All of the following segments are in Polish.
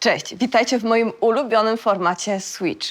Cześć, witajcie w moim ulubionym formacie Switch.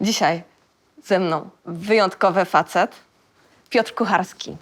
Dzisiaj ze mną wyjątkowy facet, Piotr Kucharski.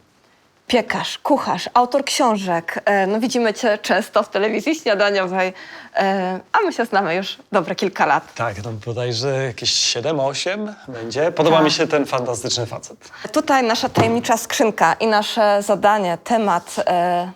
Piekarz, kucharz, autor książek. E, No widzimy cię często w telewizji śniadaniowej, e, a my się znamy już dobre kilka lat. Tak, no bodajże jakieś 7-8 będzie. Podoba Tak. mi się ten fantastyczny facet. Tutaj nasza tajemnicza skrzynka i nasze zadanie, temat, e,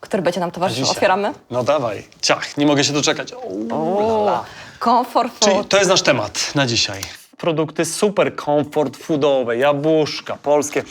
który będzie nam towarzyszył. Dzisiaj. Otwieramy? No dawaj, ciach, nie mogę się doczekać. O, la, la. Comfort Czyli food. to jest nasz temat na dzisiaj. Produkty super comfort foodowe, jabłuszka polskie,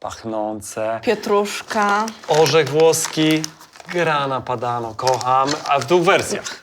pachnące, Pietruszka. orzech włoski, grana padano, kocham, a w dwóch wersjach.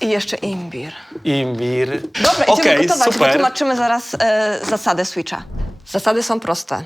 I jeszcze imbir. Imbir. Dobra, idziemy Okej, gotować. super. Wytłumaczymy zaraz e, zasady Switcha. Zasady są proste.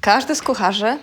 Każdy z kucharzy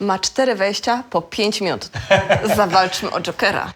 ma cztery wejścia po pięć minut. Zawalczmy o Jokera.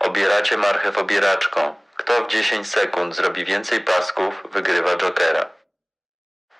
Obieracie marchew obieraczką. Kto w 10 sekund zrobi więcej pasków, wygrywa Jokera.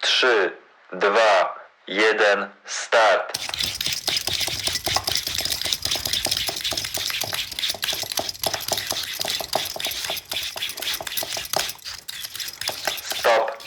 3, 2, 1, start. Stop.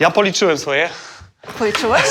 Ja policzyłem swoje. Policzyłeś?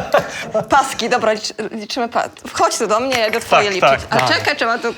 Paski, dobra, licz, liczymy. Wchodź tu do mnie, ja idę twoje Tak, liczyć. tak, A tak. czekaj, trzeba tu...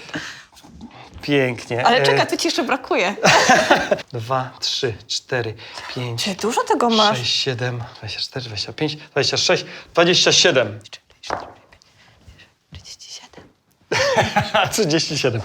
Pięknie. Ale E, czekaj, tu ci jeszcze brakuje. Dwa, trzy, cztery, pięć, Czy dużo tego masz? 6, 7, 24, 25, 26, 27. 37. 37.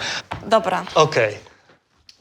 Dobra. Okej.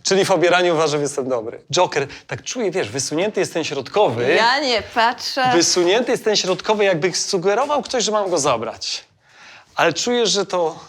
Czyli w obieraniu warzyw jestem dobry. Joker, tak czuję, wiesz, wysunięty jest ten środkowy. Ja nie patrzę. Wysunięty jest ten środkowy, jakby sugerował ktoś, że mam go zabrać. Ale czuję, że to.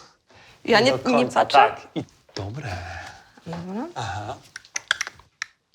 Ja nie, do nie końca, patrzę. Tak. I dobre. Aha.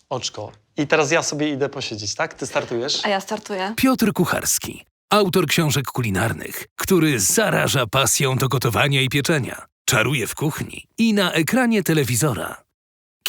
Oczko. I teraz ja sobie idę posiedzieć, tak? Ty startujesz? A ja startuję. Piotr Kucharski, autor książek kulinarnych, który zaraża pasją do gotowania i pieczenia, czaruje w kuchni i na ekranie telewizora.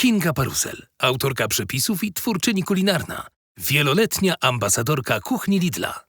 Kinga Parusel, autorka przepisów i twórczyni kulinarna, wieloletnia ambasadorka kuchni Lidla.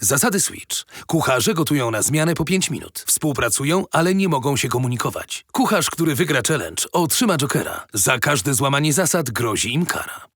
Zasady Switch. Kucharze gotują na zmianę po 5 minut. Współpracują, ale nie mogą się komunikować. Kucharz, który wygra challenge, otrzyma Jokera. Za każde złamanie zasad grozi im kara.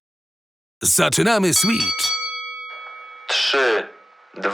Zaczynamy Switch! 3, 2,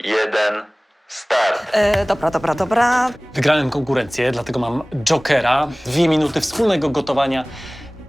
1, start. E, dobra, dobra, dobra. Wygrałem konkurencję, dlatego mam Jokera. Dwie minuty wspólnego gotowania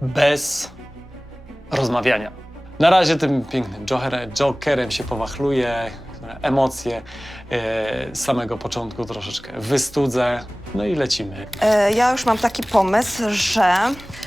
bez rozmawiania. Na razie tym pięknym Joker, Jokerem się powachluję, emocje e, z samego początku troszeczkę wystudzę, no i lecimy. E, Ja już mam taki pomysł, że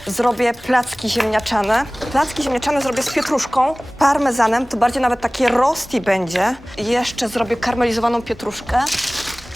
zrobię placki ziemniaczane. Placki ziemniaczane zrobię z pietruszką, parmezanem, to bardziej nawet takie rosti będzie. Jeszcze zrobię karmelizowaną pietruszkę.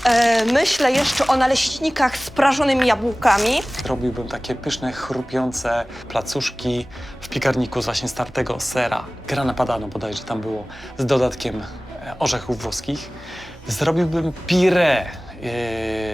E, Myślę jeszcze o naleśnikach z prażonymi jabłkami. Robiłbym takie pyszne, chrupiące placuszki w piekarniku z właśnie startego sera. Grana padano bodajże tam było, z dodatkiem orzechów włoskich. Zrobiłbym pire e,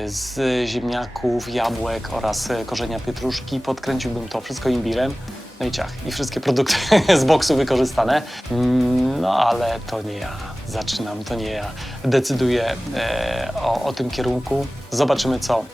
z ziemniaków, jabłek oraz e, korzenia pietruszki. Podkręciłbym to wszystko imbirem. No i ciach. I wszystkie produkty z boksu wykorzystane. Mm, No ale to nie ja zaczynam, to nie ja decyduję e, o, o tym kierunku. Zobaczymy co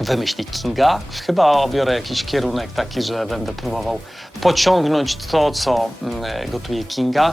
wymyśli Kinga. Chyba obiorę jakiś kierunek taki, że będę próbował pociągnąć to, co mm, gotuje Kinga.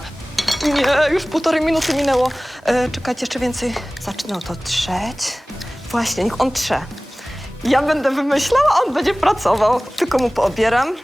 Nie, już półtorej minuty minęło. E, czekajcie, jeszcze więcej. Zacznę to trzeć. Właśnie, niech on trze. Ja będę wymyślała, on będzie pracował. Tylko mu poobieram.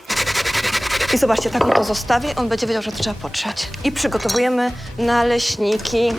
I zobaczcie, tak mu to zostawię, on będzie wiedział, że to trzeba potrzeć. I przygotowujemy naleśniki.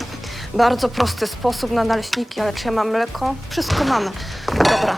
Bardzo prosty sposób na naleśniki, ale czy ja mam mleko? Wszystko mamy. Dobra,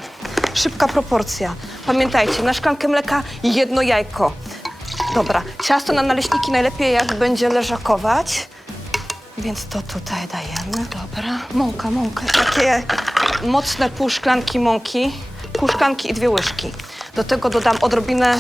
szybka proporcja. Pamiętajcie, na szklankę mleka jedno jajko. Dobra, ciasto na naleśniki najlepiej jak będzie leżakować. Więc to tutaj dajemy, dobra. Mąka, mąka, takie mocne pół szklanki mąki, pół szklanki i dwie łyżki. Do tego dodam odrobinę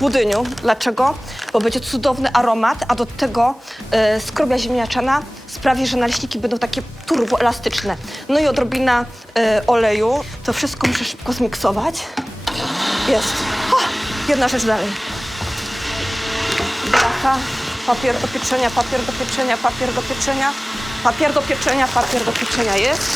budyniu. Dlaczego? Bo będzie cudowny aromat, a do tego e, skrobia ziemniaczana sprawi, że naleśniki będą takie turboelastyczne. No i odrobina e, oleju. To wszystko muszę szybko zmiksować. Jest. O, jedna rzecz dalej papier do pieczenia, papier do pieczenia, papier do pieczenia, papier do pieczenia, papier do pieczenia jest.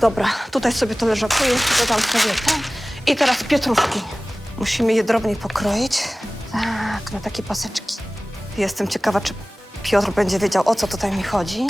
Dobra, tutaj sobie to leżakuję, dodam sobie ten I teraz pietruszki. Musimy je drobniej pokroić. Tak, na takie paseczki. Jestem ciekawa, czy Piotr będzie wiedział, o co tutaj mi chodzi.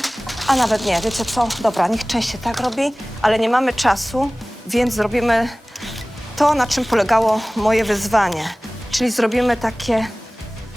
A nawet nie, wiecie co? Dobra, niech część się tak robi, ale nie mamy czasu, więc zrobimy to, na czym polegało moje wyzwanie. Czyli zrobimy takie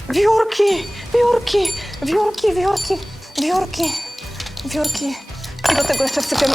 wiórki, wiórki, wiórki, wiórki, wiórki, wiórki. I do tego jeszcze wsypiemy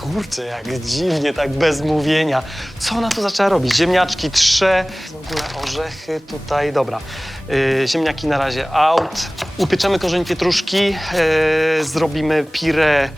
Kurczę, jak dziwnie, tak bez mówienia. Co ona tu zaczęła robić? Ziemniaczki trze, w ogóle orzechy tutaj, dobra. Yy, ziemniaki na razie out. Upieczemy korzeń pietruszki, yy, zrobimy pire,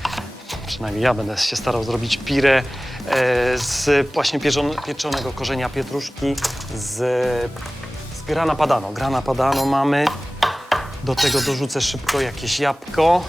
przynajmniej ja będę się starał zrobić pire z właśnie pieczon, pieczonego korzenia pietruszki z, z grana padano. Grana padano mamy. Do tego dorzucę szybko jakieś jabłko.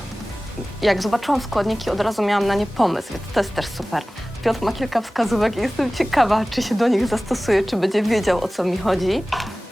Jak zobaczyłam składniki, od razu miałam na nie pomysł, więc to jest też super. Piotr ma kilka wskazówek i jestem ciekawa, czy się do nich zastosuje, czy będzie wiedział, o co mi chodzi.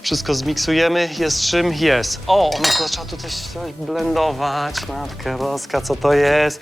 Wszystko zmiksujemy, jest czym jest. O, ona to zaczęła tutaj coś blendować. Matka boska, co to jest?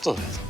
Co to jest?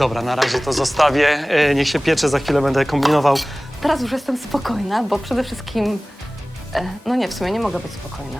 Dobra, na razie to zostawię. E, Niech się piecze, za chwilę będę kombinował. Teraz już jestem spokojna, bo przede wszystkim, e, no nie, w sumie nie mogę być spokojna,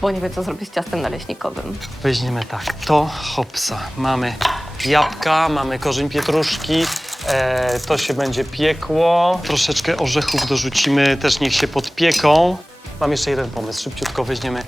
bo nie wiem, co zrobić z ciastem naleśnikowym. Weźmiemy tak, to hopsa. Mamy jabłka, mamy korzeń pietruszki, e, to się będzie piekło. Troszeczkę orzechów dorzucimy, też niech się podpieką. Mam jeszcze jeden pomysł, szybciutko weźmiemy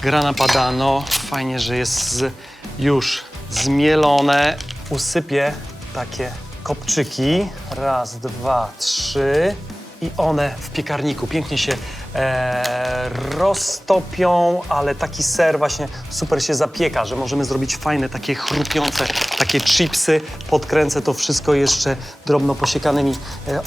grana padano. Fajnie, że jest z, już zmielone. Usypię takie kopczyki. Raz, dwa, trzy. I one w piekarniku pięknie się e, roztopią, ale taki ser właśnie super się zapieka, że możemy zrobić fajne, takie chrupiące, takie chipsy. Podkręcę to wszystko jeszcze drobno posiekanymi e,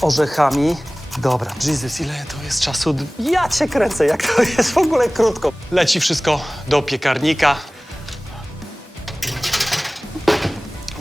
orzechami. Dobra, Jesus, ile to jest czasu? Ja cię kręcę, jak to jest w ogóle krótko. Leci wszystko do piekarnika.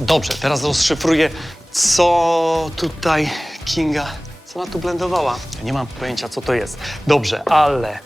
Dobrze, teraz rozszyfruję, co tutaj Kinga, co ona tu blendowała. Nie mam pojęcia, co to jest. Dobrze, ale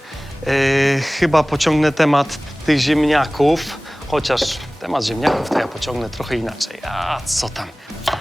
yy, chyba pociągnę temat tych ziemniaków, chociaż temat ziemniaków to ja pociągnę trochę inaczej. A co tam?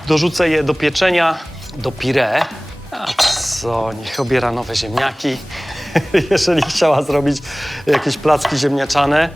Dorzucę je do pieczenia, do pire. A co, niech obiera nowe ziemniaki. Jeżeli chciała zrobić jakieś placki ziemniaczane,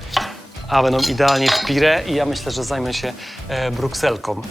a będą idealnie w pire i ja myślę, że zajmę się e, brukselką.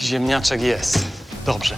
Ziemniaczek jest. Dobrze.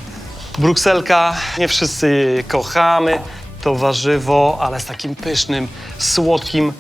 Brukselka, nie wszyscy kochamy, to warzywo, ale z takim pysznym, słodkim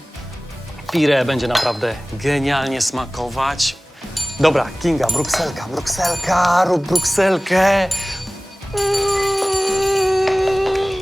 pire będzie naprawdę genialnie smakować. Dobra, Kinga, brukselka, brukselka, rób brukselkę. Mm,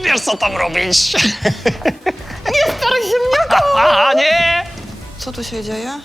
Wiesz, co tam robić? Nie, stary ziemniaka! A, nie! Co tu się dzieje?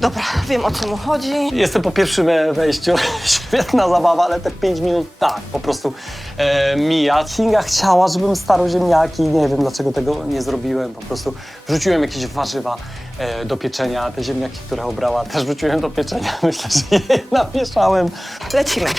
Dobra, wiem, o co mu chodzi. Jestem po pierwszym e, wejściu. Świetna zabawa, ale te 5 minut tak po prostu e, mija. Kinga chciała, żebym starł ziemniaki. Nie wiem, dlaczego tego nie zrobiłem. Po prostu wrzuciłem jakieś warzywa e, do pieczenia. Te ziemniaki, które obrała, też wrzuciłem do pieczenia. Myślę, że je namieszałem. Lecimy.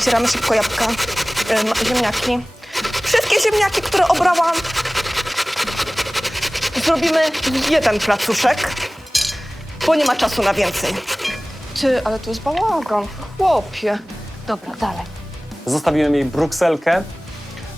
Ścieramy szybko jabłka, em, ziemniaki. Wszystkie ziemniaki, które obrałam, zrobimy jeden placuszek, bo nie ma czasu na więcej. Ty, ale tu jest bałagan, chłopie. Dobra, dalej. Zostawiłem jej brukselkę.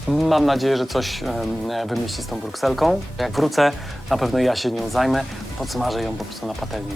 Mam nadzieję, że coś em, wymyśli z tą brukselką. Jak wrócę, na pewno ja się nią zajmę. Podsmażę ją po prostu na patelni.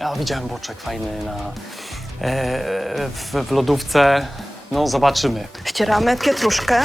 Ja widziałem boczek fajny na, e, w, w lodówce. No, zobaczymy. Ścieramy pietruszkę.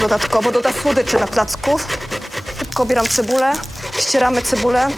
Dodatkowo doda słodyczy na placków. Obieram cebulę. Ścieramy cebulę.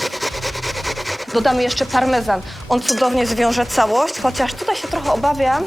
Dodamy jeszcze parmezan. On cudownie zwiąże całość, chociaż tutaj się trochę obawiam,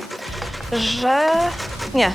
że nie.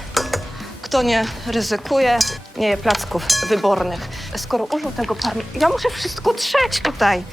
Kto nie ryzykuje, nie je placków wybornych. Skoro użył tego parmezanu, ja muszę wszystko trzeć tutaj.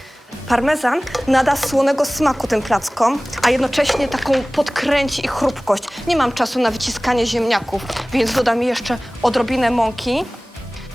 Parmezan nada słonego smaku tym plackom, a jednocześnie taką podkręci ich chrupkość. Nie mam czasu na wyciskanie ziemniaków, więc dodam jeszcze odrobinę mąki.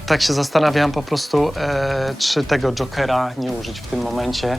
Tak się zastanawiam po prostu, e, czy tego Jokera nie użyć w tym momencie.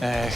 E,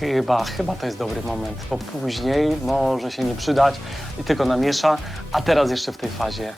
chyba, chyba to jest dobry moment, bo później może się nie przydać i tylko namiesza, a teraz jeszcze w tej fazie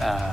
e,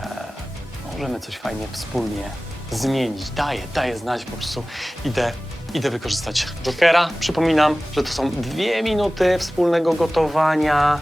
możemy coś fajnie wspólnie zmienić. Daję, daję znać, po prostu idę idę wykorzystać Jokera. Przypominam, że to są dwie minuty wspólnego gotowania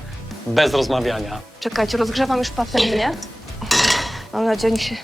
bez rozmawiania. Czekajcie, rozgrzewam już patelnię. Mam nadzieję, że się,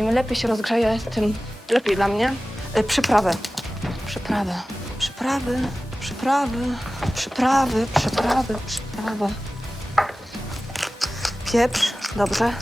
im lepiej się rozgrzeje, tym lepiej dla mnie. Y, Przyprawy. Przyprawy. Przyprawy. Przyprawy. Przyprawy. Przyprawy. Przyprawy. Pieprz. Dobrze.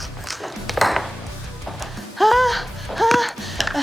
A, a, a.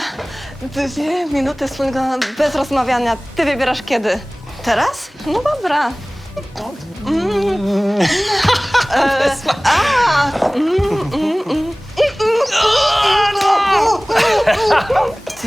Dwie minuty wspólnego bez rozmawiania. Ty wybierasz kiedy? Teraz? No dobra.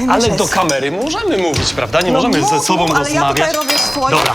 Ty Ale do kamery możemy mówić, prawda? Nie No możemy ze sobą mów, ale ja rozmawiać. tutaj robię swoje. Dobra,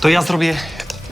to ja zrobię.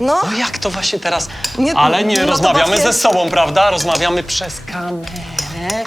No, No jak to właśnie teraz? Nie, Ale nie no to rozmawiamy właśnie- ze sobą, prawda? Rozmawiamy przez kamerę,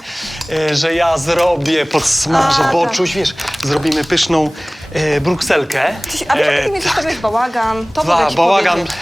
e, że ja zrobię, podsmażę A, boczuś, wiesz, zrobimy pyszną e, brukselkę. A wiesz, E, jaki mi zostawiłeś bałagan? To Dwa, ci bałagan. powiedzieć.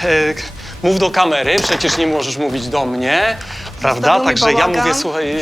E, mów do kamery, przecież nie możesz mówić do mnie, prawda? Zostawił mi Także ja bałagan. mówię, słuchaj,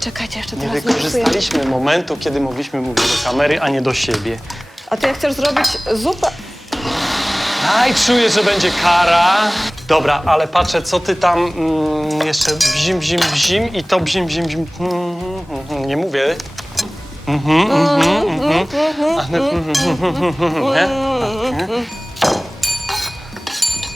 Czekajcie, jeszcze nie teraz wykorzystaliśmy momentu, kiedy mogliśmy mówić do kamery, a nie do siebie. A ty jak chcesz zrobić zupę... Aj, czuję, że będzie kara. Dobra, ale patrzę, co ty tam mm, jeszcze bzim, bzim, bzim i to bzim, bzim, bzim. Mm, mm, mm, nie mówię. Mhm, mhm, mhm. No, mhm, mhm, mhm, mhm, nie?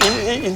I, i, i,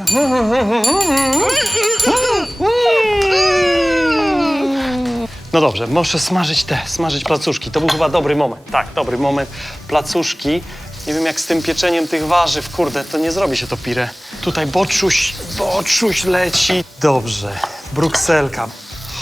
No dobrze, muszę smażyć te, smażyć placuszki. To był chyba dobry moment. Tak, dobry moment. Placuszki. Nie wiem jak z tym pieczeniem tych warzyw, kurde, to nie zrobi się to pire. Tutaj boczuś, boczuś leci. Dobrze, brukselka.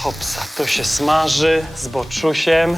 Hopsa, to się smaży z boczusiem.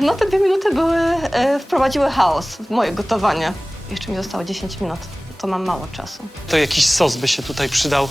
No te dwie minuty były, e, wprowadziły chaos w moje gotowanie. Jeszcze mi zostało 10 minut. To mam mało czasu. To jakiś sos by się tutaj przydał.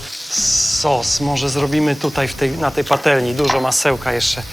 Sos może zrobimy tutaj w tej, na tej patelni. Dużo masełka jeszcze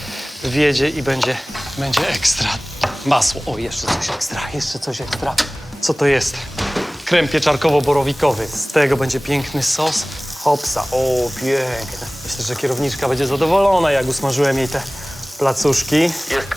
wjedzie i będzie, będzie ekstra. Masło. O, jeszcze coś ekstra, jeszcze coś ekstra. Co to jest? Krem pieczarkowo-borowikowy. Z tego będzie piękny sos. Hopsa. O, piękne. Myślę, że kierowniczka będzie zadowolona, jak usmażyłem jej te placuszki. Jest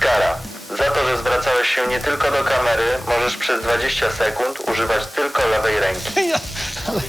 się nie tylko do kamery, możesz przez 20 sekund używać tylko lewej ręki. Ja, ale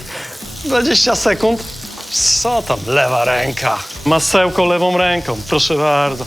20 sekund. Co tam, lewa ręka. Masełko lewą ręką, proszę bardzo.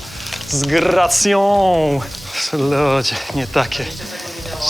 Z gracją. Ludzie, nie takie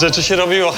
rzeczy się robiło.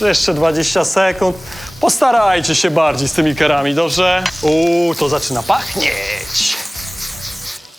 Jeszcze 20 sekund. Postarajcie się bardziej z tymi karami, dobrze? Uuu, to zaczyna pachnieć.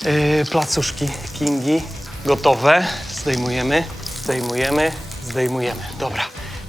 Yy, placuszki Kingi gotowe. Zdejmujemy, zdejmujemy, zdejmujemy. Dobra,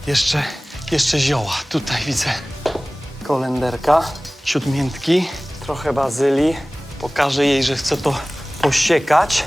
jeszcze, jeszcze zioła. Tutaj widzę kolenderka, ciut miętki, trochę bazylii. Pokażę jej, że chcę to posiekać.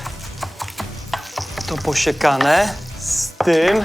To posiekane z tym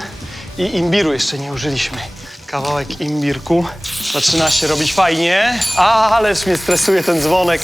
i imbiru jeszcze nie użyliśmy. Kawałek imbirku. Zaczyna się robić fajnie. A, ależ mnie stresuje ten dzwonek.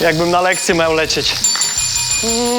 Jakbym na lekcję miał lecieć.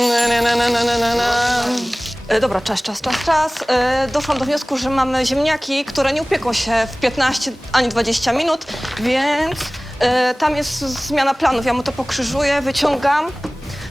Na, na, na, na, na, na, na. E, Dobra, czas, czas, czas, czas. E, Doszłam do wniosku, że mamy ziemniaki, które nie upieką się w 15 ani 20 minut, więc e, tam jest zmiana planów. Ja mu to pokrzyżuję, wyciągam.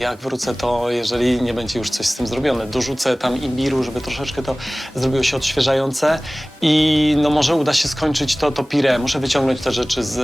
Jak wrócę, to jeżeli nie będzie już coś z tym zrobione, dorzucę tam imbiru, żeby troszeczkę to zrobiło się odświeżające i no może uda się skończyć to, to pire. Muszę wyciągnąć te rzeczy z,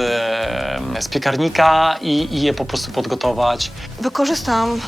e, z piekarnika i, i je po prostu podgotować. Wykorzystam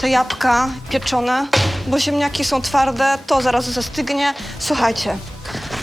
te jabłka pieczone, bo ziemniaki są twarde, to zaraz zastygnie. Słuchajcie,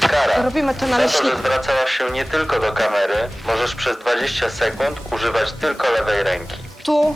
Kara. Robimy to Za to, że zwracałaś się nie tylko do kamery, możesz przez 20 sekund używać tylko lewej ręki. tu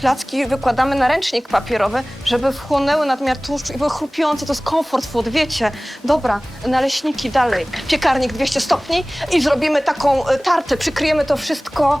placki wykładamy na ręcznik papierowy, żeby wchłonęły nadmiar tłuszczu i były chrupiące. To jest comfort food, wiecie. Dobra, naleśniki dalej. Piekarnik 200 stopni i zrobimy taką e, tartę. Przykryjemy to wszystko.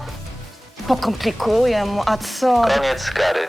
Pokomplikuję mu, a co? Koniec kary.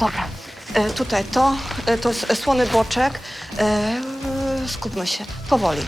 Dobra, e, tutaj to, e, to jest słony boczek. E, skupmy się, powoli.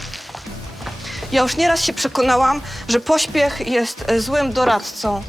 Ja już nieraz się przekonałam, że pośpiech jest e, złym doradcą.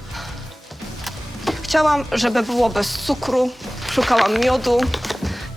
Chciałam, żeby było bez cukru. Szukałam miodu.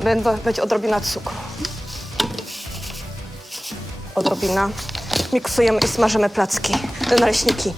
Będę, będzie odrobina cukru. Odrobina. Miksujemy i smażymy placki, e, naleśniki.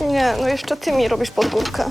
Nie, no jeszcze ty mi robisz podgórkę.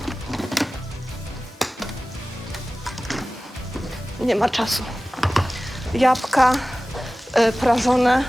Nie ma czasu. Jabłka, e, prażone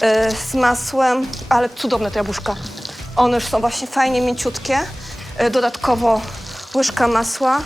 e, z masłem, ale cudowne te jabłuszka. One już są właśnie fajnie mięciutkie. E, dodatkowo łyżka masła.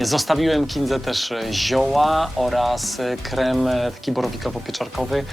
Zostawiłem Kindze też zioła oraz krem taki borowikowo-pieczarkowy.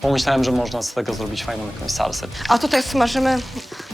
Pomyślałem, że można z tego zrobić fajną jakąś salsę. A tutaj smażymy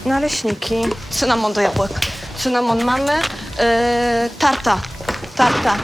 naleśniki. Cynamon do jabłek. Cynamon mamy. E, tarta, tarta,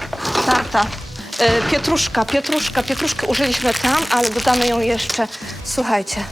tarta. E, pietruszka, pietruszka, pietruszkę użyliśmy tam, ale dodamy ją jeszcze. Słuchajcie,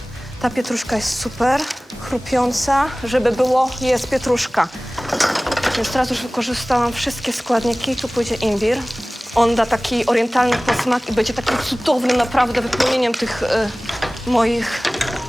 ta pietruszka jest super, chrupiąca. Żeby było, jest pietruszka. Więc teraz już wykorzystałam wszystkie składniki. Tu pójdzie imbir. On da taki orientalny posmak i będzie takim cudownym naprawdę wypełnieniem tych e, moich...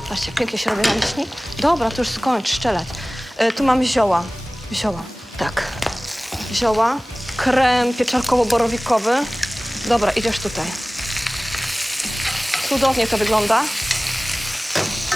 Patrzcie, pięknie się robi naleśnik. Dobra, to już skończ szczelać. E, tu mam zioła. Zioła, tak. Zioła. Krem pieczarkowo-borowikowy. Dobra, idziesz tutaj. Cudownie to wygląda.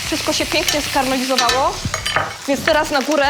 Wszystko się pięknie skarmelizowało. Więc teraz na górę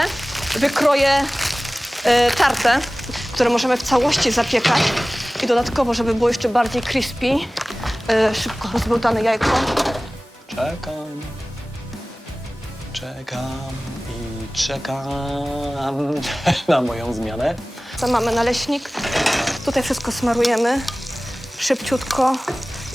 wykroję e, tartę, które możemy w całości zapiekać. I dodatkowo, żeby było jeszcze bardziej crispy, e, szybko rozbełtane jajko. Czekam, czekam i czekam na moją zmianę. Tam mamy naleśnik. Tutaj wszystko smarujemy szybciutko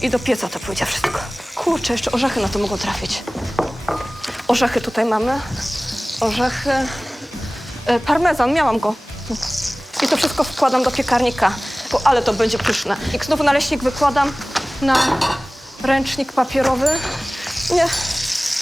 i do pieca to pójdzie wszystko. Kurczę, jeszcze orzechy na to mogą trafić. Orzechy tutaj mamy. Orzechy. E, parmezan, miałam go. I to wszystko wkładam do piekarnika, bo, ale to będzie pyszne. I znowu naleśnik wykładam na ręcznik papierowy. Nie,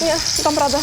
nie, dam radę.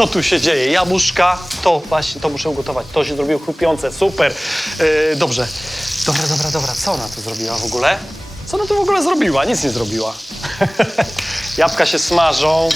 Co tu się dzieje? Jabłuszka, to właśnie, to muszę ugotować. To się zrobiło chrupiące, super. Yy, dobrze. Dobra, dobra, dobra. Co ona tu zrobiła w ogóle? Co ona tu w ogóle zrobiła? Nic nie zrobiła. Jabłka się smażą.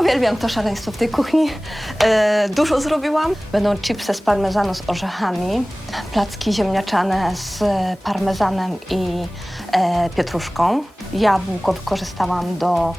Uwielbiam to szaleństwo w tej kuchni. E, dużo zrobiłam. Będą chipsy z parmezanu z orzechami, placki ziemniaczane z parmezanem i e, pietruszką. Jabłko wykorzystałam do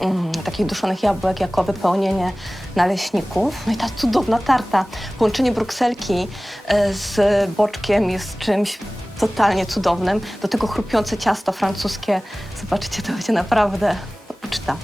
mm, takich duszonych jabłek jako wypełnienie naleśników. No i ta cudowna tarta. Połączenie brukselki e, z boczkiem jest czymś totalnie cudownym. Do tego chrupiące ciasto francuskie. Zobaczycie, to będzie naprawdę uczta.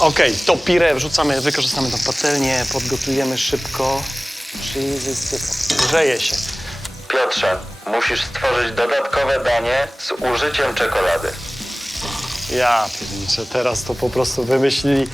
Okej, to pire wrzucamy, wykorzystamy tą patelnię, podgotujemy szybko. Jezus, grzeje się. Piotrze, musisz stworzyć dodatkowe danie z użyciem czekolady. Ja pierniczę, teraz to po prostu wymyślili.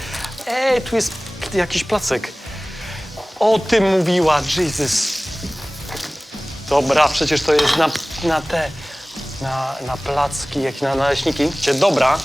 Ej, tu jest jakiś placek. O tym mówiła, Jesus. Dobra, przecież to jest na, na te, na, na placki, jak na naleśniki. Cie, Dobra,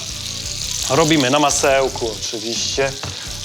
robimy na masełku oczywiście.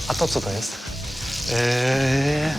A to co to jest? Eee,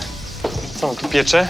co tu piecze?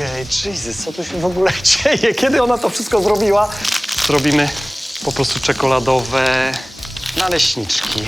Okej, Jesus, co tu się w ogóle dzieje? Kiedy ona to wszystko zrobiła? Zrobimy po prostu czekoladowe naleśniczki.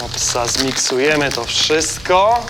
Opsa, zmiksujemy to wszystko.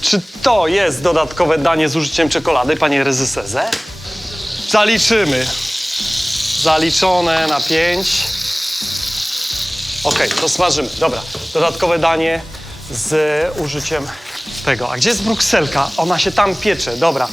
Czy to jest dodatkowe danie z użyciem czekolady, panie rezyserze? Zaliczymy. Zaliczone na pięć. Okej, to smażymy. Dobra, dodatkowe danie z użyciem tego. A gdzie jest brukselka? Ona się tam piecze, dobra.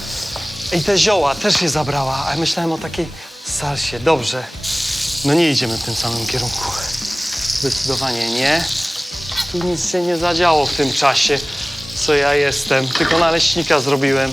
I te zioła też je zabrała, a ja myślałem o takiej salsie. Dobrze. No nie idziemy w tym samym kierunku. Zdecydowanie nie. Tu nic się nie zadziało w tym czasie, co ja jestem. Tylko naleśnika zrobiłem.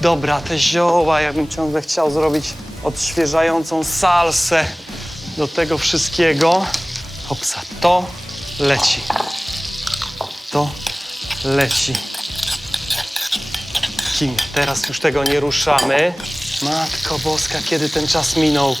Dobra, te zioła, ja bym ciągle chciał zrobić odświeżającą salsę do tego wszystkiego. Hopsa, to leci. To leci. Kim? Teraz już tego nie ruszamy. Matko Boska, kiedy ten czas minął?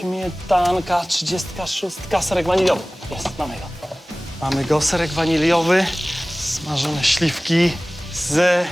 Śmietanka, 36, serek waniliowy. Jest, mamy go. Mamy go, serek waniliowy, smażone śliwki z,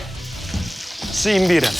z imbirem.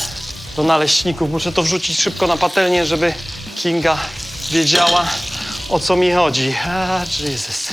Do naleśników muszę to wrzucić szybko na patelnię, żeby Kinga wiedziała, o co mi chodzi. A, Jesus.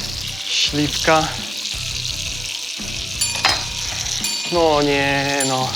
Śliwka. No nie, no.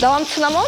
Dałam cynamon?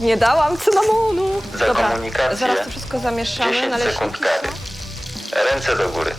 Nie dałam cynamonu. Za Dobra, komunikację zaraz to wszystko zamieszamy. 10 naleśniki sekund są. kary. Ręce do góry.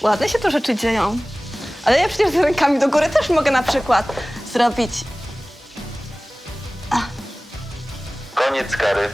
Ładne się to rzeczy dzieją. Ale ja przecież z rękami do góry też mogę na przykład zrobić. Koniec kary.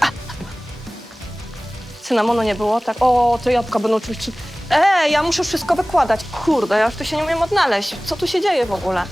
Cynamonu nie było, tak? O, te jabłka będą oczywiście. Ej, ja muszę wszystko wykładać. Kurde, ja już tu się nie umiem odnaleźć. Co tu się dzieje w ogóle?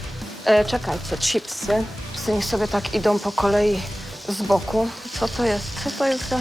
E, czekajcie, chipsy. Chipsy niech sobie tak idą po kolei z boku. Co to jest? Co to jest za...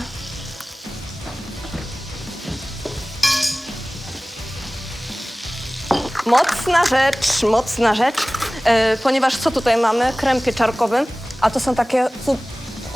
Mocna rzecz, mocna rzecz, e, ponieważ co tutaj mamy? Krem pieczarkowy, a to są takie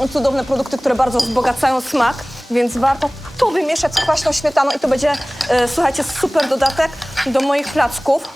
cudowne produkty, które bardzo wzbogacają smak, więc warto tu wymieszać z kwaśną śmietaną i to będzie, e, słuchajcie, super dodatek do moich placków.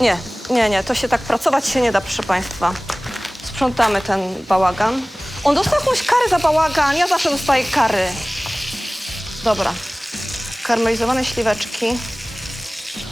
Nie, nie, nie, to się tak pracować się nie da, proszę Państwa. Sprzątamy ten bałagan. On dostał jakąś karę za bałagan, ja zawsze dostaję kary. Dobra, karmelizowane śliweczki.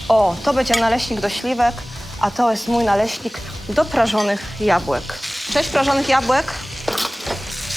O, to będzie naleśnik do śliwek, a to jest mój naleśnik do prażonych jabłek. Sześć prażonych jabłek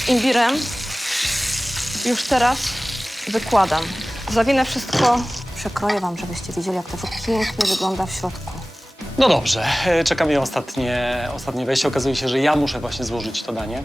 imbirem. Już teraz wykładam. Zawinę wszystko, przekroję wam, żebyście widzieli, jak to pięknie wygląda w środku. No dobrze, e, czeka mnie ostatnie, ostatnie wejście. Okazuje się, że ja muszę właśnie złożyć to danie.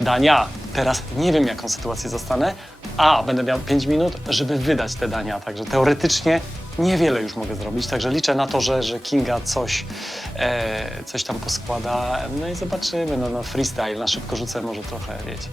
Dania. Teraz nie wiem, jaką sytuację zastanę, a będę miał 5 minut, żeby wydać te dania. Także teoretycznie niewiele już mogę zrobić. Także liczę na to, że, że Kinga coś, e, coś tam poskłada. No i zobaczymy. No, no freestyle, na szybko rzucę może trochę, wiecie.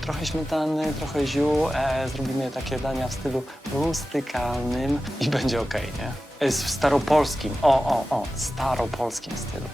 Trochę śmietany, trochę ziół. E, zrobimy takie dania w stylu rustykalnym i będzie ok, nie? Jest w staropolskim, o, o, o, staropolskim stylu.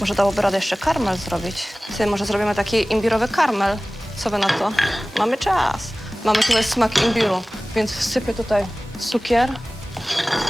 Może dałoby radę jeszcze karmel zrobić. Ty, może zrobimy taki imbirowy karmel. Co wy na to? Mamy czas. Mamy tutaj smak imbiru, więc wsypię tutaj cukier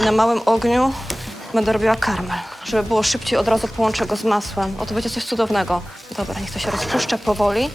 na małym ogniu będę robiła karmel. Żeby było szybciej, od razu połączę go z masłem. O, to będzie coś cudownego. Dobra, niech to się rozpuszcza powoli.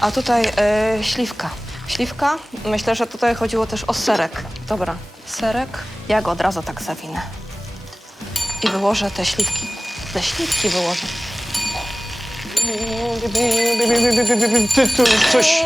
A tutaj e, śliwka. Śliwka, myślę, że tutaj chodziło też o serek. Dobra, serek. Ja go od razu tak zawinę. I wyłożę te śliwki. Te śliwki wyłożę. Ty tu coś...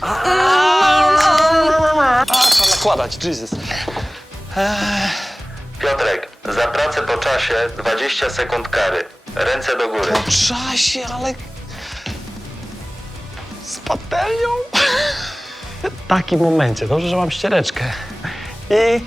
A, trzeba nakładać, Jesus. Piotrek, za pracę po czasie 20 sekund kary. Ręce do góry. Po czasie, ale... Z patelnią? W takim momencie, dobrze, że mam ściereczkę. I,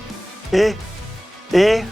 i, i...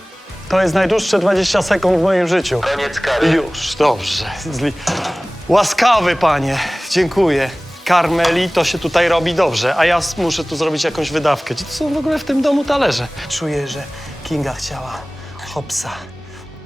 To jest najdłuższe 20 sekund w moim życiu. Koniec kary. Już, dobrze. Zli... Łaskawy panie, dziękuję. Karmeli, to się tutaj robi dobrze, a ja muszę tu zrobić jakąś wydawkę. Gdzie to są w ogóle w tym domu talerze? Czuję, że Kinga chciała hopsa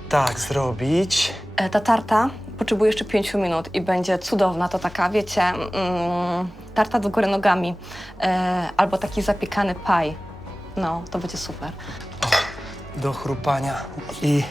tak zrobić. E, Ta tarta potrzebuje jeszcze 5 minut i będzie cudowna. To taka, wiecie, mm, tarta do góry nogami e, albo taki zapiekany paj. No, to będzie super. Do chrupania i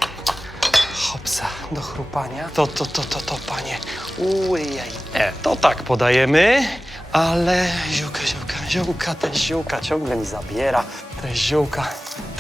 hopsa, do chrupania. To, to, to, to, to, panie. Ujej. E, to tak podajemy, ale ziółka, ziółka, ziółka, te ziółka ciągle mi zabiera. Te ziółka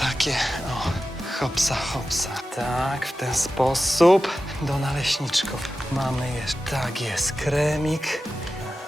takie, o, hopsa, hopsa. Tak, w ten sposób do naleśniczków. Mamy jeszcze, tak jest, kremik.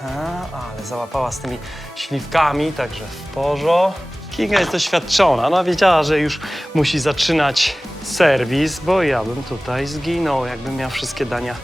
Aha, ale załapała z tymi śliwkami, także w porzo. Kinga jest doświadczona, ona wiedziała, że już musi zaczynać serwis, bo ja bym tutaj zginął, jakbym miał wszystkie dania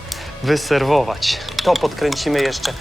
wyserwować. To podkręcimy jeszcze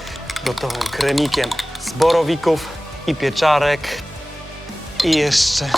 gotowym kremikiem z borowików i pieczarek. I jeszcze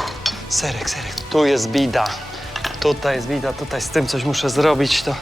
serek, serek. Tu jest bida. Tutaj jest bida, tutaj z tym coś muszę zrobić, to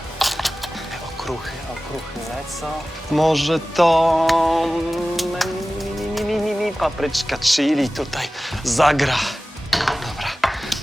okruchy, okruchy lecą. Może to papryczka chili tutaj zagra. Dobra,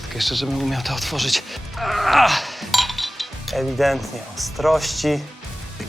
tylko jeszcze, żebym umiał to otworzyć. Ah! Ewidentnie ostrości. Tyk.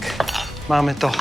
Mamy to.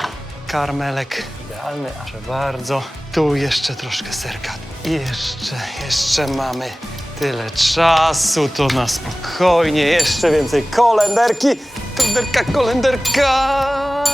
Karmelek idealny, aż bardzo. Tu jeszcze troszkę serka. I jeszcze, jeszcze mamy tyle czasu, to na spokojnie. Jeszcze więcej kolenderki. Kolenderka, kolenderka.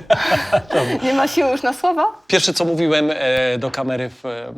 Nie ma siły już na słowa? Pierwsze, co mówiłem e, do kamery w, em,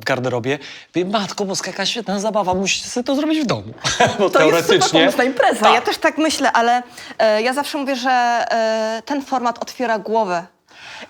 w garderobie, mówię, matko boska, jaka świetna zabawa, musicie sobie to zrobić w domu. Bo To jest super pomysł na imprezę. Tak. Ja też tak myślę, ale e, ja zawsze mówię, że e, ten format otwiera głowę.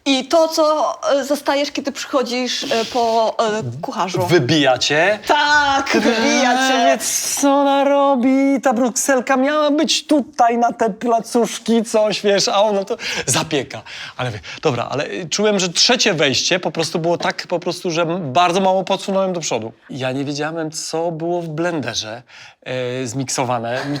I to, co e, zostajesz, kiedy przychodzisz e, po e, kucharzu. Wybijacie. Tak, wybija cię. Więc co ona robi? Ta brukselka miała być tutaj na te placuszki, coś, wiesz, a ona to zapieka. Ale wie- dobra, ale y, czułem, że trzecie wejście po prostu było tak po prostu, że m- bardzo mało podsunąłem do przodu. Ja nie wiedziałem, co było w blenderze e, zmiksowane. Mi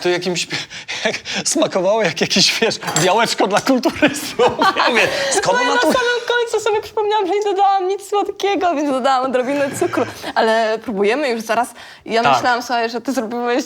to jakimś, jak, smakowało jak jakieś, wiesz, białeczko dla kulturystów. Ja mówię, skąd ona na tu... samym końcu sobie przypomniałam, że nie dodałam nic słodkiego, więc dodałam odrobinę cukru. Ale próbujemy już zaraz. Ja Tak. myślałam sobie, że ty zrobiłeś,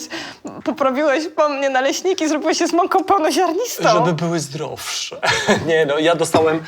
poprawiłeś po mnie naleśniki, zrobiłeś je z mąką pełnoziarnistą. Żeby były zdrowsze. Nie no, ja dostałem,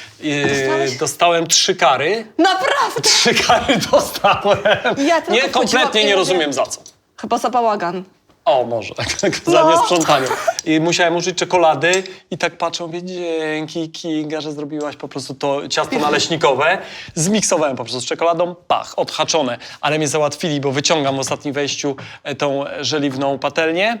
Dostałeś? dostałem trzy kary. Naprawdę! Trzy kary dostałem. Ja tylko nie, kompletnie nie rozumiem za co. Chyba za bałagan. O, może. za No. niesprzątanie. I musiałem użyć czekolady i tak patrzę, mówię, dzięki Kinga, że zrobiłaś po prostu to ciasto naleśnikowe. Zmiksowałem po prostu z czekoladą, pach, odhaczone. Ale mnie załatwili, bo wyciągam w ostatnim wejściu e, tą żeliwną patelnię.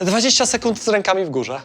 20 sekund z rękami w górze.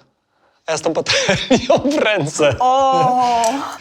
A ja z tą patelnią w ręce. O!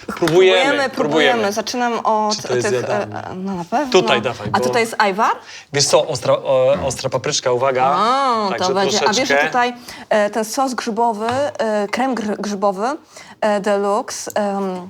Próbujemy, próbujemy, próbujemy. Zaczynam od Czy to jest tych... jadalne? e, No na pewno. Tutaj dawaj, A bo- tutaj jest ajwar? Wiesz co, ostra, o, ostra papryczka, uwaga. Także to będzie. A wiesz, że troszeczkę. tutaj e, ten sos grzybowy, e, krem gr grzybowy e, deluxe, em,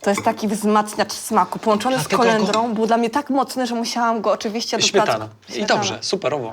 to jest taki wzmacniacz smaku, połączony z kolendrą, był dla mnie tak mocny, że musiałam go oczywiście do Śmietana. I dobrze, superowo.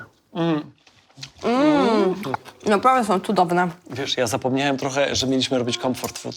Naprawdę są cudowne. Wiesz, ja zapomniałem trochę, że mieliśmy robić comfort food.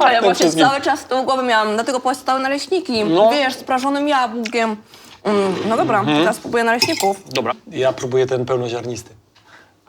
A ja właśnie wszystkim. cały czas z tyłu głowy miałam, dlatego postały naleśniki, No. wiesz, z prażonym jabłkiem. Mm, no dobra, Mhm. teraz spróbuję naleśników. Dobra. Ja próbuję ten pełnoziarnisty.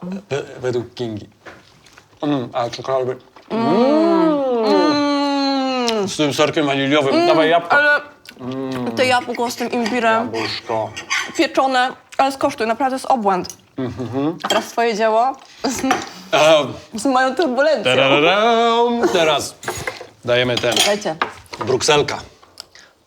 We, według Kingi. Mm, a czekolady. Mm, Z tym serkiem waniliowym. Dawaj jabłko. ale te jabłko z tym imbirem, Jabłuszko. pieczone, ale skosztuj, naprawdę jest obłęd. Mhm. A teraz swoje dzieło A, z moją turbulencją. Teraz dajemy ten. Słuchajcie, Brukselka.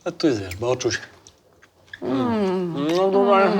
A tu jest, wiesz, boczuś. Mm. No dobra.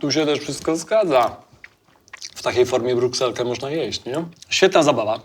Tu się też wszystko zgadza. W takiej formie brukselkę można jeść, nie? Świetna zabawa.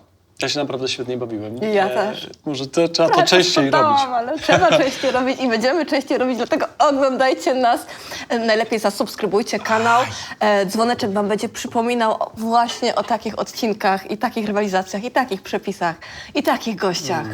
Ja się naprawdę świetnie bawiłem. Ja też. Może to, trzeba to częściej robić. ale trzeba częściej robić i będziemy częściej robić, dlatego oglądajcie nas. E, Najlepiej zasubskrybujcie kanał. E, Dzwoneczek wam będzie przypominał o- właśnie o takich odcinkach i takich rywalizacjach, i takich przepisach, i takich gościach.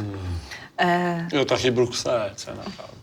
E, I o takiej brukselce naprawdę.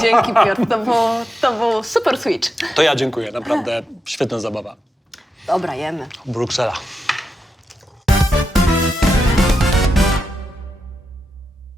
dzięki Piotr, to był, to był super switch. To ja dziękuję, naprawdę świetna zabawa. Dobra, jemy. Bruksela.